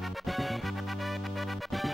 ピピッ!